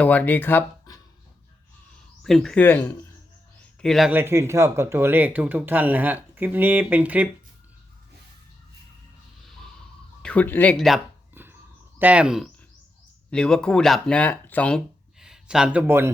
สวัสดีครับ เพื่อนๆ ที่รักและชื่นชอบกับตัวเลขทุกๆทท่านนะฮะ คลิปนี้เป็นคลิป ชุดเลขดับ แต้ม หรือว่าคู่ดับนะฮะสองสามตัวบน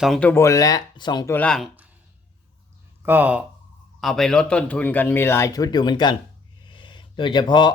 สองตัวบนและสองตัวล่าง ก็เอาไปลดต้นทุนกันมีหลายชุดอยู่เหมือนกัน โดยเฉพาะ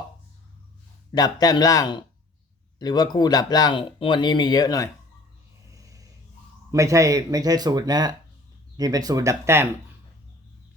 ดับแต้มล่าง หรือว่าคู่ดับล่างงวดนี้มีเยอะหน่อย ไม่ใช่ ไม่ใช่สูตรนะฮะที่เป็นสูตรดับแต้ม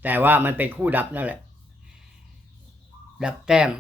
แต่ว่ามันเป็นคู่ดับนั่นแหละ ดับแต้ม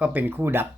ก็เป็นคู่ดับ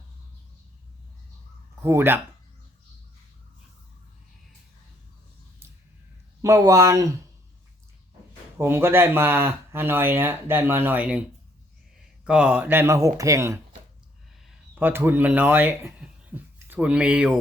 คู่ดับ เมื่อวาน ผมก็ได้มาฮานอยนะฮะได้มาหน่อยหนึ่งก็ได้มาหกเข่งเพราะทุนมันน้อย ทุนมีอยู่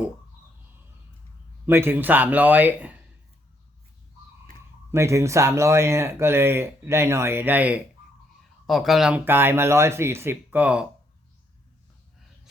ไม่ถึงสามร้อยไม่ถึงสามร้อยฮะก็เลยได้หน่อยได้ ออกกำลังกายมาร้อยสี่สิบก็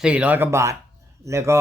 สี่ร้อยกว่าบาท แล้วก็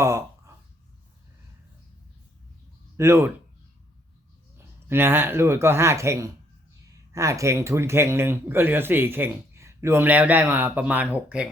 ลูดนะฮะลูดก็ห้าเข่งห้าเข่งทุนเข่งหนึ่งก็เหลือสี่เข่ง รวมแล้วได้มาประมาณหกเข่ง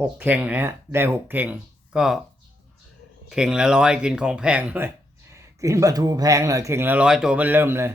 หกเข่งนะฮะได้หกเข่งก็ เข่งละร้อยกินของแพงเลยกินปลาทูแพงหน่อยเข่งละร้อยตัวมันเริ่มเลย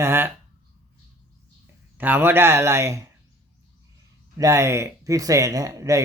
นะฮะถามว่าได้อะไร ได้พิเศษนะได้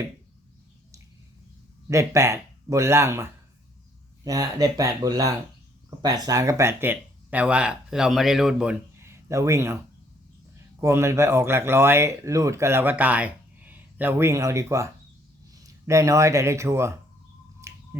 ได้แปดบนล่างมานะฮะได้แปดบนล่าง ก็แปดสามก็แปดเจ็ดแต่ว่าเราไม่ได้รูดบน เราวิ่งเอากลัวมันไปออกหลักร้อยรูดก็เราก็ตาย เราวิ่งเอาดีกว่า ได้น้อยแต่ได้ชัวร์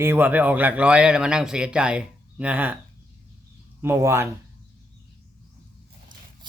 ดีกว่าไปออกหลักร้อยแล้วมานั่งเสียใจนะฮะเมื่อวาน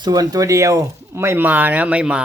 ส่วนตัวเดียวไม่มานะไม่มา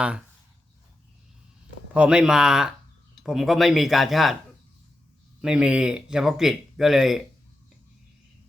พอไม่มา ผมก็ไม่มีการชาติ ไม่มีเฉพาะกิจก็เลย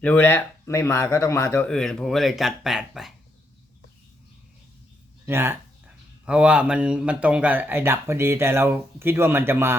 รู้แล้ว ไม่มาก็ต้องมาตัวอื่น ผมก็เลยจัดแปดไปนะฮะเพราะว่ามันมันตรงกับไอ้ดับพอดี แต่เราคิดว่ามันจะมา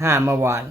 ห้าเมื่อวาน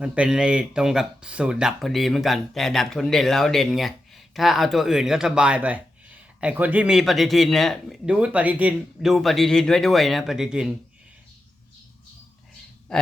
มันเป็นในตรงกับสูตรดับพอดีเหมือนกัน แต่ดับชนเด่นแล้วเด่นไง ถ้าเอาตัวอื่นก็สบายไปไอคนที่มีปฏิทินนะดูปฏิทินดูปฏิทินไว้ด้วยนะ ปฏิทินไอ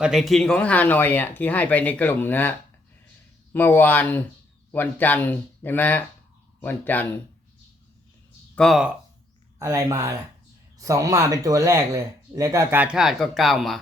ปฏิทินของฮานอยอะที่ให้ไปในกลุ่มนะฮะเมื่อวานวันจันทร์ใช่ไหมวันจันทร์ก็อะไรมาล่ะ สองมาเป็นตัวแรกเลย แล้วก็กาชาติก็เก้ามา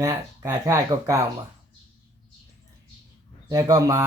นะกาชาติก็เก้ามา แล้วก็มา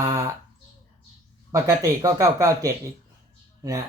ปกติก็เก้าเก้าเจ็ดอีกนะ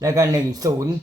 แล้วก็หนึ่งศูนย์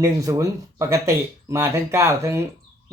หนึ่งศูนย์ปกติมาทั้งเก้าทั้ง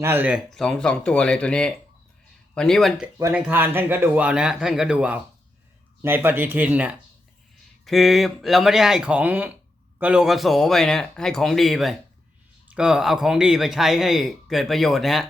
นั่นเลยสองสองตัวเลยตัวนี้ วันนี้วันวันอังคารท่านก็ดูเอานะ ท่านก็ดูเอา ในปฏิทินน่ะ คือเราไม่ได้ให้ของกะโลกะโสไปนะ ให้ของดีไป ก็เอาของดีไปใช้ให้เกิดประโยชน์นะฮะ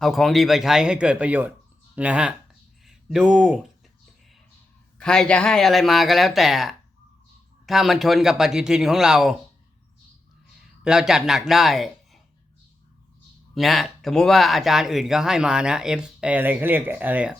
เอาของดีไปใช้ให้เกิดประโยชน์นะฮะ ดู ใครจะให้อะไรมาก็แล้วแต่ ถ้ามันชนกับปฏิทินของเรา เราจัดหนักได้นะสมมุติว่าอาจารย์อื่นก็ให้มานะเอฟอะไรเขาเรียกอะไรอะ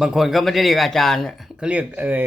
บางคนก็ไม่ได้เรียกอาจารย์เขาเรียกเออ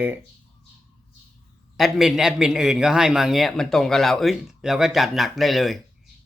แอดมินแอดมินอื่นก็ให้มาเงี้ยมันตรงกับเราเอ้ยเราก็จัดหนักได้เลย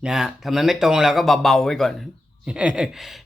นะทำไมไม่ตรงเราก็เบาๆไว้ก่อน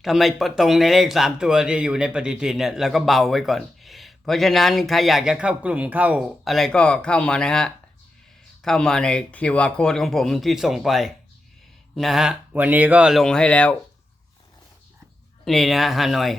ทำไมตรงในเลขสามตัวที่อยู่ในปฏิทินเนี่ยเราก็เบาไว้ก่อน เพราะฉะนั้นใครอยากจะเข้ากลุ่มเข้าอะไรก็เข้ามานะฮะเข้ามาในคิวอาร์โค้ดของผมที่ส่งไปนะฮะวันนี้ก็ลงให้แล้ว นี่นะฮานอย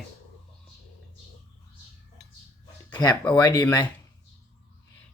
แคปเอาไว้ดีไหม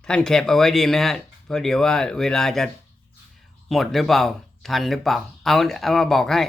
ท่านแคปเอาไว้ดีไหมฮะ เพราะเดี๋ยวว่าเวลาจะหมดหรือเปล่า ทันหรือเปล่า เอาเอามาบอกให้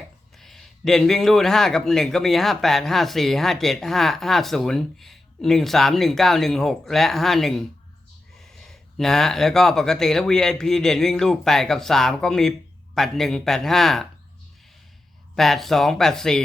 เด่นวิ่งรูดห้ากับหนึ่งก็มีห้าแปดห้าสี่ห้าเจ็ดห้าห้าศูนย์หนึ่งสามหนึ่งเก้าหนึ่งหกและห้าหนึ่งนะฮะ แล้วก็ปกติแล้ว VIP เด่นวิ่งลูกแปดกับสามก็มีแปดหนึ่งแปดห้าแปดสองแปดสี่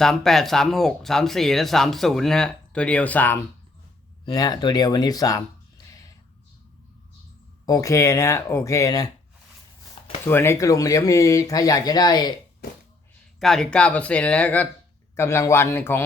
สามแปดสามหกสามสี่และสามศูนย์ฮะ ตัวเดียวสามนะฮะตัวเดียววันนี้สามโอเคนะ โอเคนะ ส่วนในกลุ่มเดี๋ยวมีใครอยากจะได้99%แล้วก็กำลังวันของ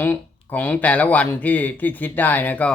ของแต่ละวันที่ที่คิดได้นะก็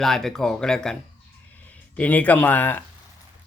ไลน์ไปขอก็แล้วกัน ทีนี้ก็มา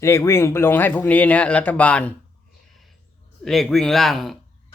เลขวิ่งลงให้พวกนี้นะรัฐบาล เลขวิ่งล่าง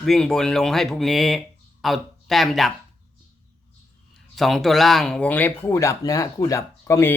วิ่งบนลงให้พวกนี้ เอาแต้มดับ สองตัวล่างวงเล็บคู่ดับนะฮะคู่ดับก็มี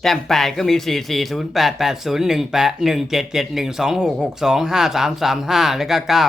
แต้มแปดก็มีสี่สี่ศูนย์แปดแปดศูนย์หนึ่งแปดหนึ่งเจ็ดเจ็ดหนึ่งสองหกหกสองห้าสามสามห้าแล้วก็เก้า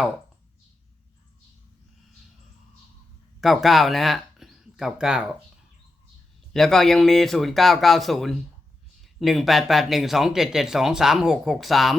เก้าเก้านะฮะเก้าเก้าแล้วก็ยังมีศูนย์เก้าเก้าศูนย์หนึ่งแปดแปดหนึ่งสองเจ็ดเจ็ดสองสามหกหกสาม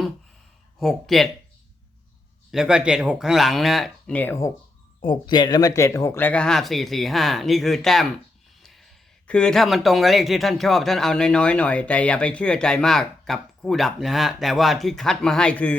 หกเจ็ดแล้วก็เจ็ดหกข้างหลังนะเนี่ยหก หกเจ็ดแล้วมาเจ็ดหกแล้วก็ห้าสี่สี่ห้านี่คือแต้ม คือถ้ามันตรงกับเลขที่ท่านชอบท่านเอาน้อยๆหน่อย แต่อย่าไปเชื่อใจมากกับคู่ดับนะฮะ แต่ว่าที่คัดมาให้คือ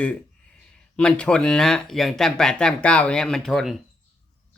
มันชนนะอย่างแต้มแปดแต้มเก้าเนี้ยมันชน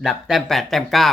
ดับแต้มแปดแต้มเก้า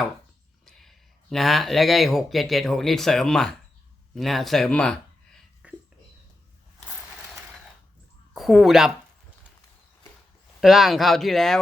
นะฮะแล้วก็ไอ้หกเจ็ดเจ็ดหกนี่เสริมมานะเสริมมา คู่ดับล่างคราวที่แล้ว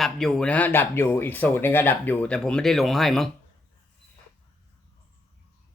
ดับอยู่นะฮะดับอยู่อีกสูตรหนึงก็ดับอยู่ แต่ผมไม่ได้ลงให้มั้ง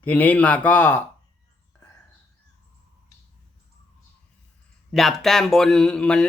ทีนี้มาก็ ดับแต้มบนมัน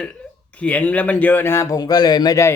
เขียนแล้วมันเยอะนะฮะผมก็เลยไม่ได้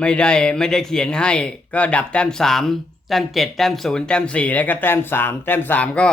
ไม่ได้ไม่ได้เขียนให้ ก็ดับแต้มสามแต้มเจ็ดแต้มศูนย์แต้มสี่แล้วก็แต้มสามแต้มสามก็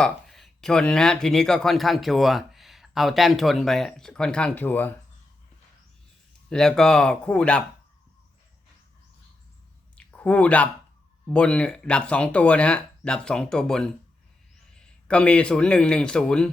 ชนนะฮะทีนี้ก็ค่อนข้างชัวเอาแต้มชนไปค่อนข้างชัวร์ แล้วก็คู่ดับ คู่ดับบนดับสองตัวนะฮะ ดับสองตัวบน ก็มีศูนย์หนึ่งหนึ่งศูนย์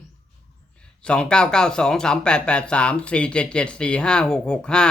สองเก้าเก้าสองสามแปดแปดสามสี่เจ็ดเจ็ดสี่ห้าหกหกห้า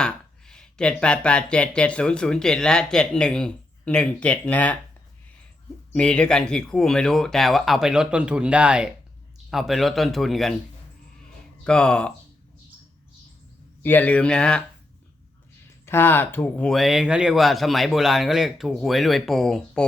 เจ็ดแปดแปดเจ็ดเจ็ดศูนย์ศูนย์เจ็ดและเจ็ดหนึ่งหนึ่งเจ็ดนะฮะ มีด้วยกันกี่คู่ไม่รู้ แต่ว่าเอาไปลดต้นทุนได้ เอาไปลดต้นทุนกัน ก็อย่าลืมนะฮะ ถ้าถูกหวยเขาเรียกว่าสมัยโบราณเขาเรียกถูกหวยรวยโปรโปร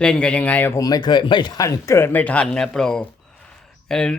เล่นกันยังไงผมไม่เคยไม่ทันเกิดไม่ทันนะโปร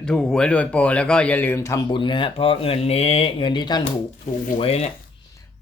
ถูกหวยรวยโปรแล้วก็อย่าลืมทำบุญนะฮะเพราะเงินนี้เงินที่ท่านถูกถูกหวยเนี่ย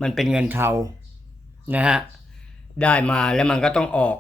มันเป็นเงินเทานะฮะได้มาแล้วมันก็ต้องออก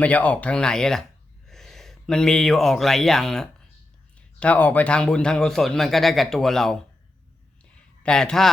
มันจะออกทางไหนล่ะ มันมีอยู่ออกหลายอย่างนะถ้าออกไปทางบุญทางกุศลมันก็ได้กับตัวเรา แต่ถ้า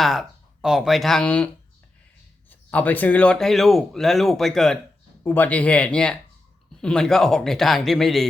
ออกไปทาง เอาไปซื้อรถให้ลูกแล้วลูกไปเกิดอุบัติเหตุเนี่ย มันก็ออกในทางที่ไม่ดี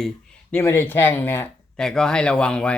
นี่ไม่ได้แช่งนะแต่ก็ให้ระวังไว้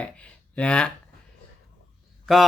นะฮะก็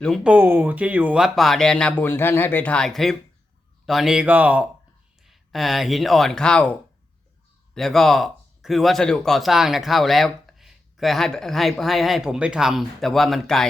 หลวงปู่ที่อยู่วัดป่าแดนนาบุญท่านให้ไปถ่ายคลิป ตอนนี้ก็หินอ่อนเข้า แล้วก็คือวัสดุก่อสร้างนะเข้าแล้ว ก็ให้ให้ให้ให้ผมไปทำแต่ว่ามันไกล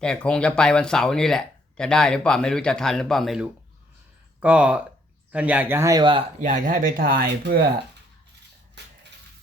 แต่คงจะไปวันเสาร์นี่แหละ จะได้หรือเปล่าไม่รู้จะทันหรือเปล่าไม่รู้ ก็ท่านอยากจะให้ว่า อยากจะให้ไปถ่ายเพื่อ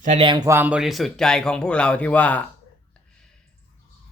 แสดงความบริสุทธิ์ใจของพวกเราที่ว่า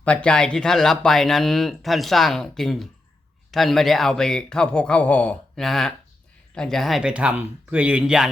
ปัจจัยที่ท่านรับไปนั้นท่านสร้างจริง ท่านไม่ได้เอาไปเข้าพกเข้าหอนะฮะท่านจะให้ไปทำเพื่อยืนยัน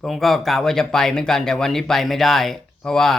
ผมก็กะว่าจะไปเหมือนกันแต่วันนี้ไปไม่ได้ เพราะว่า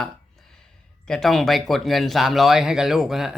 จะต้องไปกดเงินสามร้อยให้กับลูกนะฮะ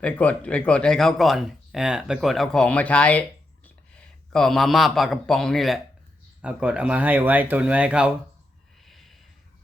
ไปกดไปกดให้เขาก่อนอ่าไปกดเอาของมาใช้ ก็มาม่าปลากระป๋องนี่แหละ เอากดเอามาให้ไว้ตุนไว้ให้เขา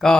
ก็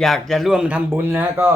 อยากจะร่วมทำบุญนะก็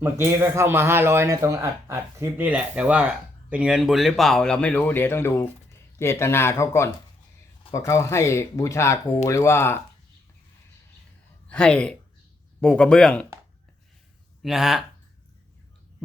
เมื่อกี้ก็เข้ามาห้าร้อยนะตรงอัดอัดคลิปนี่แหละ แต่ว่าเป็นเงินบุญหรือเปล่า เราไม่รู้เดี๋ยวต้องดูเจตนาเขาก่อนว่าเขาให้บูชาครูหรือว่า ให้ปูกระเบื้องนะฮะ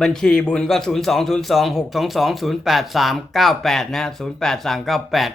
บัญชีบุญก็ศูนย์สองศูนย์สองหกสองสองศูนย์แปดสามเก้าแปดนะศูนย์แปดสามเก้าแปด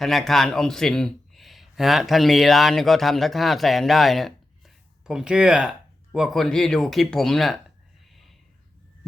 ธนาคารอมสินนะฮะท่านมีร้านก็ทำสักห้าแสนได้นะผมเชื่อว่าคนที่ดูคลิปผมนะ่ะ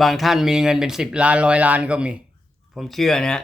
บางท่านมีเงินเป็นสิบล้านร้อยล้านก็มี ผมเชื่อนะฮะ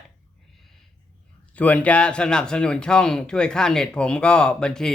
ส่วนจะสนับสนุนช่องช่วยค่าเน็ตผมก็บัญชี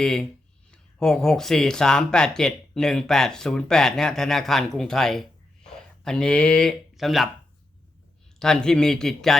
หกหกสี่สามแปดเจ็ดหนึ่งแปดศูนย์แปดนะธนาคารกรุงไทย อันนี้สำหรับท่านที่มีจิตใจ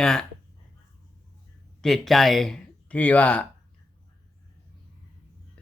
นะจิตใจที่ว่า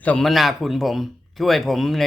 สมนาคุณผม ช่วยผมใน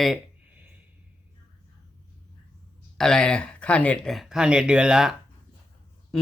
อะไรนะค่าเน็ต ค่าเน็ตเดือนละ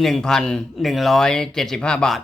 หนึ่งพันหนึ่งร้อยเจ็ดสิบห้าบาท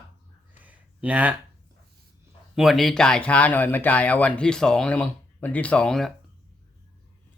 นะฮะ งวดนี้จ่ายช้าหน่อยมาจ่ายเอาวันที่สองแล้วมั้งวันที่สองแล้ว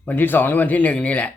วันที่สองหรือวันที่หนึ่งนี่แหละ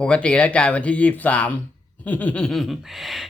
ปกติแล้วจ่ายวันที่ยี่สิบสาม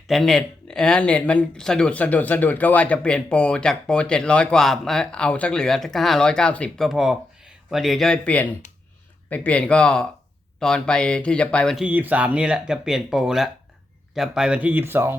แต่เน็ตนะเน็ตมันสะดุดสะดุดสะดุดก็ว่าจะเปลี่ยนโปรจากโปรเจ็ดร้อยกว่ามาเอาสักเหลือสักห้าร้อยเก้าสิบก็พอว่าเดี๋ยวจะไปเปลี่ยน ไปเปลี่ยนก็ตอนไปที่จะไปวันที่ยี่สามนี่แหละจะเปลี่ยนโปรแล้วจะไปวันที่ยี่สิบสอง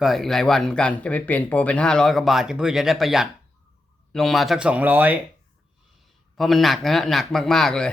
ก็อีกหลายวันเหมือนกัน จะไปเปลี่ยนโปรเป็นห้าร้อยกว่าบาทเพื่อจะได้ประหยัดลงมาสักสองร้อยเพราะมันหนักนะฮะหนักมาก ๆ เลย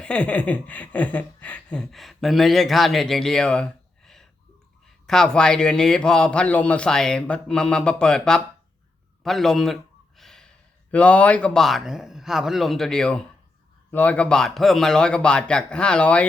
มันไม่ใช่ค่าเน็ตอย่างเดียว ค่าไฟเดือนนี้ พอพัดลมมาใส่มามามาเปิดปั๊บพัดลมร้อยกว่าบาทค่าพัดลมตัวเดียวร้อยกว่าบาท เพิ่มมาร้อยกว่าบาทจากห้าร้อย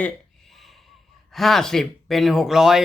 ห้าสิบเป็นหกร้อย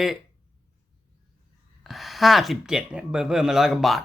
ห้าสิบเจ็ดเพิ่มเพิ่มมาร้อยกว่าบาท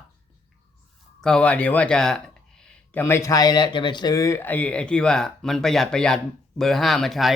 ก็ว่าเดี๋ยวว่าจะจะไม่ใช้แล้วจะไปซื้อไอ้ไอ้ที่ว่ามันประหยัดประหยัดเบอร์ห้ามาใช้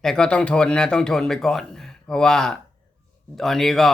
แต่ก็ต้องทนนะ ต้องทนไปก่อน เพราะว่าตอนนี้ก็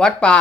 วัดป่า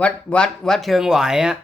วัดวัดวัดเชิงหวายฮะ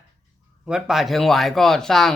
วัดป่าเชิงหวายก็สร้าง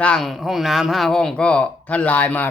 สร้างห้องน้ำห้าห้องก็ท่านลน์มา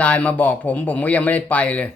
ลน์มาบอกผม ผมก็ยังไม่ได้ไปเลย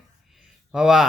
เพราะว่า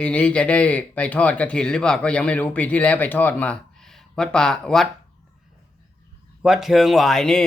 ปีนี้จะได้ไปทอดกระถินหรือเปล่าก็ยังไม่รู้ปีที่แล้วไปทอดมา วัดป่าวัด วัดเชิงหวายนี่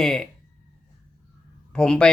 ผมไป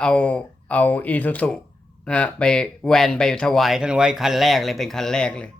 เอาเอาอีซูซุนะฮะไปแวนไปถวายท่านไว้คันแรกเลยเป็นคันแรกเลย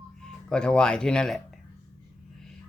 ก็ถวายที่นั่นแหละ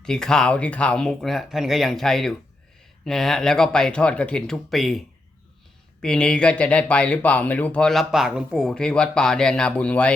ที่ขาวที่ขาวมุกนะฮะท่านก็ยังใช้อยู่นะฮะแล้วก็ไปทอดกระถินทุกปี ปีนี้ก็จะได้ไปหรือเปล่าไม่รู้เพราะรับปากหลวงปู่ที่วัดป่าแดนนาบุญไว้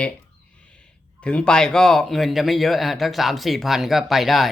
ถึงไปก็เงินจะไม่เยอะฮะทักสามสี่พันก็ไปได้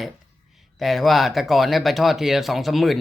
แต่ว่าแต่ก่อนเนี่ยไปทอดทีละสองสามหมื่น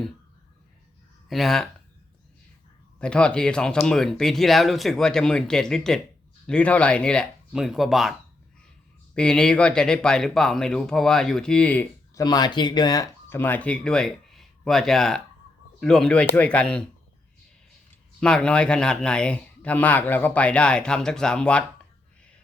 นะฮะไปทอดทีสองสามหมื่นปีที่แล้วรู้สึกว่าจะหมื่นเจ็ดหรือเจ็ดหรือเท่าไหร่นี่แหละหมื่นกว่าบาท ปีนี้ก็จะได้ไปหรือเปล่าไม่รู้ เพราะว่าอยู่ที่สมาชิกด้วยฮะสมาชิกด้วย ว่าจะร่วมด้วยช่วยกัน มากน้อยขนาดไหน ถ้ามากเราก็ไปได้ทำสักสามวัด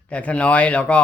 แต่ถ้าน้อยเราก็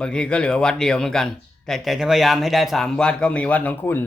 บางทีก็เหลือวัดเดียวเหมือนกัน แต่แต่จะพยายามให้ได้สามวัดก็มีวัดหนองคุณ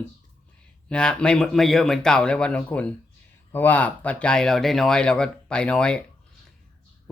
นะฮะไม่ไม่เยอะเหมือนเก่าเลยวัดหนองคุณ เพราะว่าปัจจัยเราได้น้อยเราก็ไปน้อย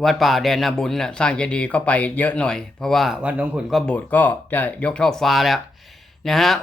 วัดป่าแดนนาบุญนะสร้างเจดีย์ก็ไปเยอะหน่อย เพราะว่าวัดหนองขุนก็โบสถ์ก็จะยกช่อฟ้าแล้วนะฮะ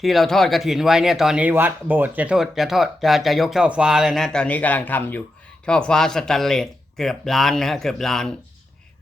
ที่เราทอดกระถินไว้เนี่ยตอนนี้วัดโบสถ์จะโทษจะทอดจะจะยกช่อฟ้าแล้วนะ ตอนนี้กำลังทำอยู่ช่อฟ้าสแตนเลสเกือบล้านนะฮะเกือบล้าน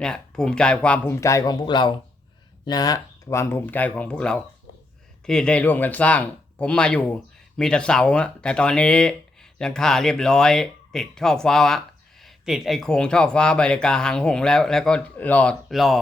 เนี่ยภูมิใจความภูมิใจของพวกเรานะฮะความภูมิใจของพวกเรา ที่ได้ร่วมกันสร้าง ผมมาอยู่มีแต่เสาแต่ตอนนี้หลังคาเรียบร้อย ติดช่อฟ้าฮะติดไอ้โครงช่อฟ้าใบรากาหางหงแล้ว แล้วก็รอรอ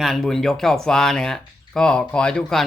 งานบุญยกช่อฟ้านะฮะก็ขอให้ทุกคน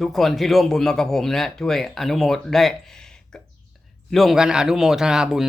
ทุกคนที่ร่วมบุญมากับผมนะช่วยอนุโมทได้ ร่วมกันอนุโมทนาบุญ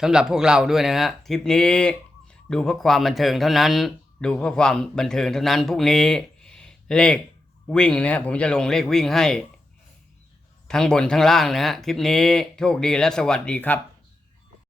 สำหรับพวกเราด้วยนะฮะคลิปนี้ ดูเพื่อความบันเทิงเท่านั้น ดูเพื่อความบันเทิงเท่านั้นพรุ่งนี้เลขวิ่งนะฮะผมจะลงเลขวิ่งให้ ทั้งบนทั้งล่างนะฮะคลิปนี้โชคดีและสวัสดีครับ